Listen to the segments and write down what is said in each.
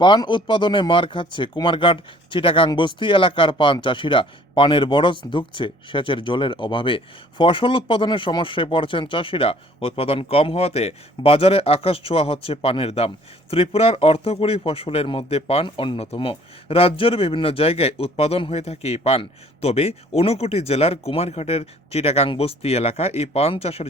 পান উৎপাদনে মার খাচ্ছে কুমারঘাট চিটাগাং বস্তি এলাকার পান চাষিরা পানের বরজ ধুকছে সেচের জলের অভাবে। ফসল উৎপাদনের সমস্যায় পড়ছেন চাষিরা। উৎপাদন কম হওয়াতে বাজারে আকাশ ছোঁয়া হচ্ছে পানের দাম। ত্রিপুরার অর্থকরী ফসলের মধ্যে পান অন্যতম। রাজ্যের বিভিন্ন জায়গায় উৎপাদন হয়ে থাকে এই পান। তবে ঊনকোটি জেলার কুমারঘাটের চিটাগাং বস্তি এলাকা এই পান চাষের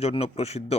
জন্য প্রসিদ্ধ।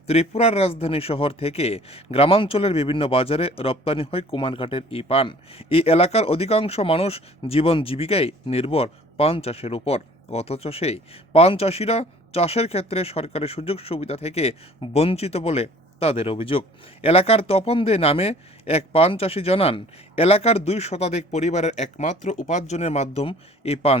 ত্রিপুরার রাজধানী শহর থেকে গ্রামাঞ্চলের বিভিন্ন বাজারে রপ্তানি হয় কুমারঘাটের এই পান। এই এলাকার অধিকাংশ মানুষ জীবন জীবিকায় নির্ভর পান চাষের উপর। অথচ সেই পান চাষিরা চাষের ক্ষেত্রে সরকারের সুযোগ সুবিধা থেকে বঞ্চিত বলে তাদের অভিযোগ। এলাকার তপন দে নামে এক পান চাষি জানান, এলাকার দুই শতাধিক পরিবারের একমাত্র উপার্জনের মাধ্যম এই পান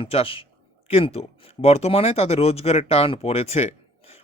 চাষ। কিন্তু বর্তমানে তাদের রোজগারের টান পড়েছে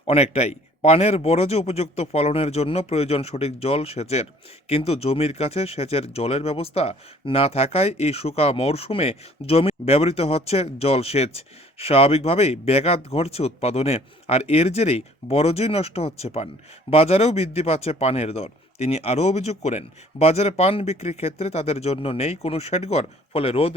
অনেকটাই। পানের বরজে উপযুক্ত ফলনের জন্য প্রয়োজন সঠিক জল সেচের। কিন্তু জমির কাছে সেচের জলের ব্যবস্থা না থাকায় এই শুকা মরশুমে জমি ব্যবহৃত হচ্ছে জল সেচ। স্বাভাবিকভাবেই ব্যাঘাত ঘটছে উৎপাদনে, আর এর জেরেই বরজই নষ্ট হচ্ছে পান। বাজারেও বৃদ্ধি পাচ্ছে পানের দর। তিনি আরও অভিযোগ করেন, বাজারে পান বিক্রির ক্ষেত্রে তাদের জন্য নেই কোনো শেডঘর, ফলে রোদ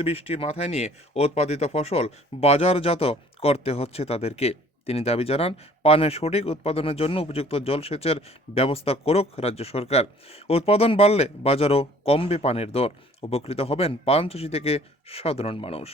বৃষ্টি মাথায় নিয়ে উৎপাদিত ফসল বাজারজাত করতে হচ্ছে তাদেরকে। তিনি দাবি জানান, পানের সঠিক উৎপাদনের জন্য উপযুক্ত জলসেচের ব্যবস্থা করুক রাজ্য সরকার। উৎপাদন বাড়লে বাজারও কমবে পানের দর। উপকৃত হবেন পান চাষি থেকে সাধারণ মানুষ।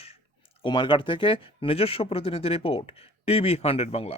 কুমারঘাট থেকে নিজস্ব প্রতিনিধি রিপোর্ট, টিভি হান্ড্রেড বাংলা।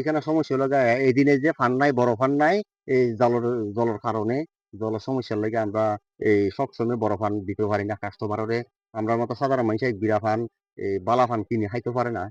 এখানে সমস্যা হলো এই দিনে যে ফান নাই, বড় ফান নাই, এই জলের জলের কারণে জলের সমস্যার লাগে আমরা এই সবসময় বড় ফান দিতে পারি না কাস্টমারে আমরা মতো সাধারণ মানুষ বিড়া ফান এই বালা ফান কিনে খাইতে পারে না।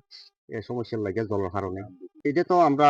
সমস্যার লাগে জলের কারণে। এটা তো আমরা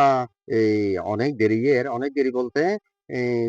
এই অনেক দেরি এর অনেক দেরি বলতে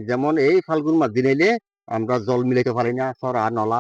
যেমন এই ফাল্গুন মাস দিন এলে আমরা জল মিলাইতে পারি না সরা নলা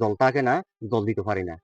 জল থাকে না জল দিতে পারি না।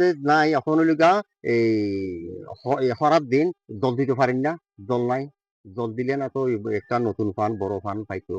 যে নাই এখন এই খরার দিন জল দিতে পারেন না জল নাই। জল দিলে না তো একটা নতুন ফান বড় ফান পাইতো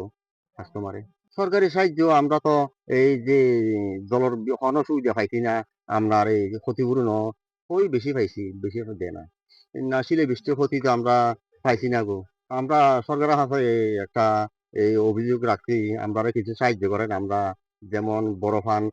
কাস্টমারে সরকারি সাহায্য আমরা তো এই যে জলের কোনো সুবিধা পাইছি না আমরা এই ক্ষতিপূরণ ওই বেশি পাইছি, বেশি দেয় না। না ছিল বৃষ্টির ক্ষতি তো আমরা পাইছি না গো। আমরা সরকারের হাতে একটা এই অভিযোগ রাখছি আমরা কিছু সাহায্য করেন, আমরা যেমন বড় ফান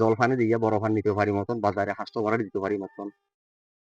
জল ফানে দিয়ে বড় নিতে পারি মতন, বাজারে কাস্টমারে দিতে পারি মতন।